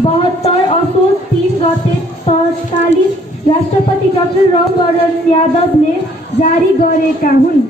बहत्तर असोज तिन गते तत्कालीन राष्ट्रपति डाक्टर रामवरण यादवले जारी गरेका हुन्।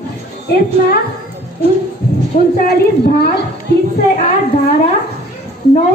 यसमा उन उन्चालिस भाग तिन सय आठ धारा नौ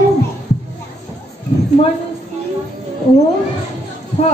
हो छ।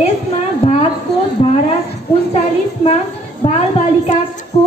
यसमा भागको धारा उन्चालिसमा बालबालिकाको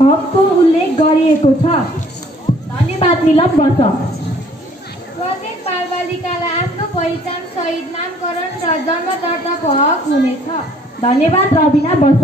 हकको उल्लेख गरिएको छ। धन्यवाद निलम वर्ष प्रत्येक बालबालिकालाई आफ्नो पहिचान सहित नामकरण र जन्म दर्ताको हक हुनेछ। धन्यवाद रविना वर्ष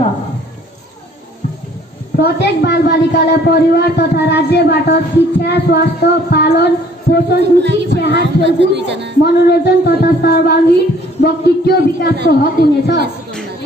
प्रत्येक बालबालिकालाई परिवार तथा राज्यबाट शिक्षा स्वास्थ्य पालन पोषण उचित स्याहार खेलकुद मनोरञ्जन तथा सर्वाङ्गीण व्यक्तित्व विकासको हक हुनेछ।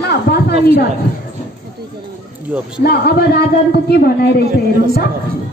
ल बस निरज। ल अब राजनको के भनाइरहेछ हेरौँ त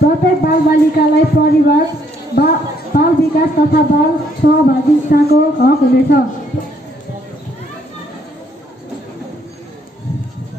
प्रत्येक बालबालिकालाई परिवार बा बाल विकास तथा बाल सहभागिताको हक हुनेछ।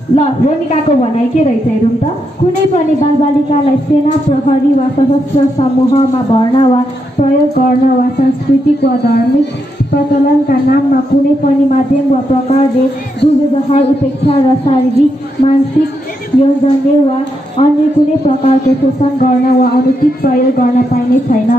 ल रोनिकाको भनाइ के रहेछ हेरौँ त? कुनै पनि बालबालिकालाई सेना प्रहरी वा सशस्त्र समूहमा भर्ना वा प्रयोग गर्न वा सांस्कृतिक वा धार्मिक प्रचलनका नाममा कुनै पनि माध्यम वा प्रकारले दुर्व्यवहार उपेक्षा र शारीरिक मानसिक योजनले वा अन्य कुनै प्रकारको शोषण गर्न वा अनुचित प्रयोग गर्न पाइने छैन।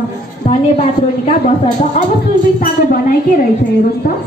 धन्यवाद रोनिका बस त अब सुविस्ताको भनाइ के रहेछ हेरौँ त।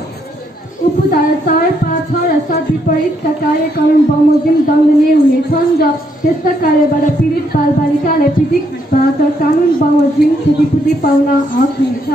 उपधारा चार पाँच छ र सात विपरीतका कार्यक्रम बमोजिम दण्डनीय हुनेछन् र त्यस्ता कार्यबाट पीडित बालबालिकालाई पीडितबाट कानुन बमोजिम क्षतिपूर्ति पाउन हक हुनेछ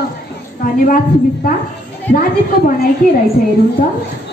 धन्यवाद सुविस्ता राजीवको भनाइ के रहेछ हेरौँ त।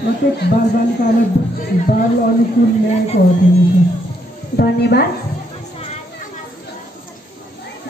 प्रत्येक बालबालिकालाई बाल अनुकूल न्यायको हक धन्यवाद।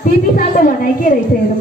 पिपिसाको भनाइ के रहेछ हेरौँ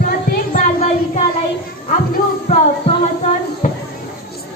प्रत्येक बालबालिकालाई आफ्नो पहिचान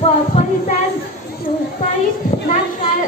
पहिचान सहित नामकरण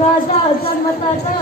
र ज- जन्मदर्ताको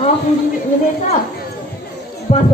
हक हुने- हुनेछ बस।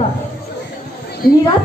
निरज?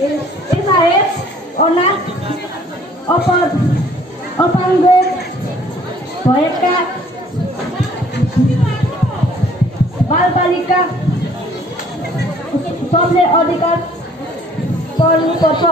एसआइएस अना अप अपाङ्ग भएका बालबालिका सबले अधिकार पर्नुपर्छ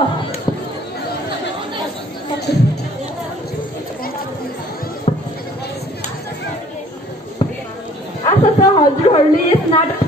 आशा छ हजुरहरूले यस नाटक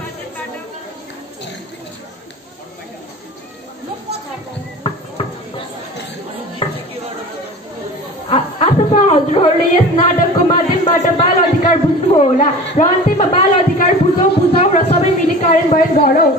आशा हजुरहरूले यस नाटकको माध्यमबाट बाल अधिकार बुझ्नुभयो होला र अन्त्यमा बाल अधिकार बुझौँ बुझौँ र सबै मिली कार्यान्वयन गरौँ